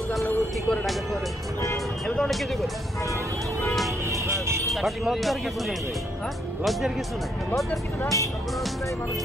জানলে ও কি করে ঢাকা শহরে আমি তো অনেক কিছু করি। বাট লজ্জার কিছু নেই হ্যাঁ? লজ্জার কিছু নেই। লজ্জার কিছু না? মানুষ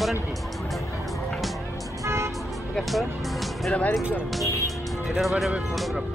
করেন কি? ঠিক আছে এটা বাইরে কি করেন? এটার বাইরে আমি ফটোগ্রাফার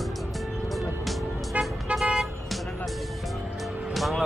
বাংলা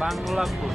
বাংলা ফুল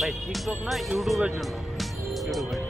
ভাই টিকটক না ইউটিউবের জন্য? ইউটিউবের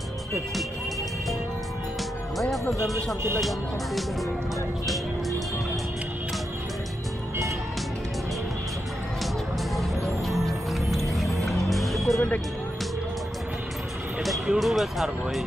ভাই আপনার জানলে শান্তি লাগে আমি শান্তি লাগে করবেনটা কি? এটা ইউটিউবে ছাড়বো এই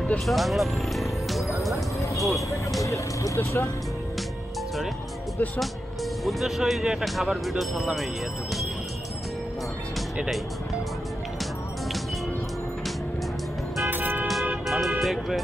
উদ্দেশ্য? বাংলা। উদ্দেশ্য? সরি উদ্দেশ্য? উদ্দেশ্য এই যে একটা খাবার ভিডিও ছাড়লাম এই এতটুকু এটাই। মানুষ দেখবে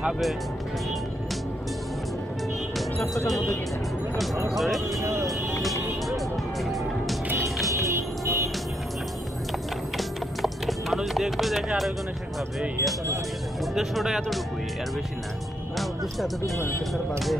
খাবে। স্বাস্থ্যকর দেখবে দেখে আরেকজন এসে খাবে। উদ্দেশ্যটা এতটুকুই আর বেশি না না উদ্দেশ্য এতটুকু না প্রেশার বাজে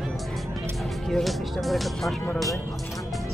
কীভাবে সিস্টেম করে একটা ফাঁস মারা যায়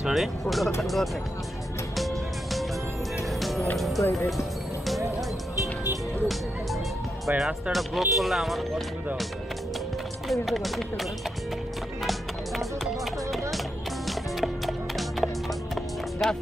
সরি ওটা কথা। ভাই রাস্তাটা ব্লক করলে আমার অসুবিধা হবে। গাছ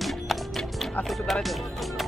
আচ্ছা একটু দাঁড়াইতে হবে।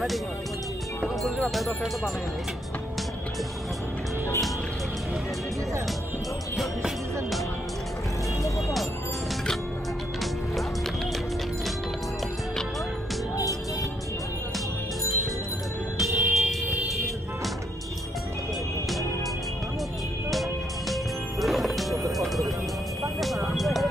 गाना चाहिए मुझे सुन के बताया तो फिर तो पाना है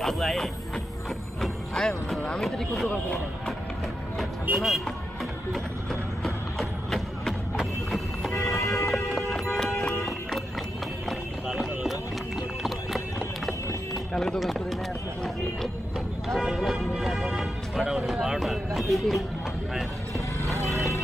বাবু আয় আয় আমি তো ঠিক মতো কাজ করি না। কালকে দোকান করে নেয়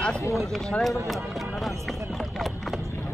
আজকে আজকে সাড়ে এগারোটা